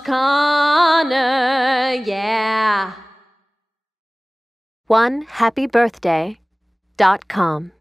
Connor, yeah. One happy birthday dot com.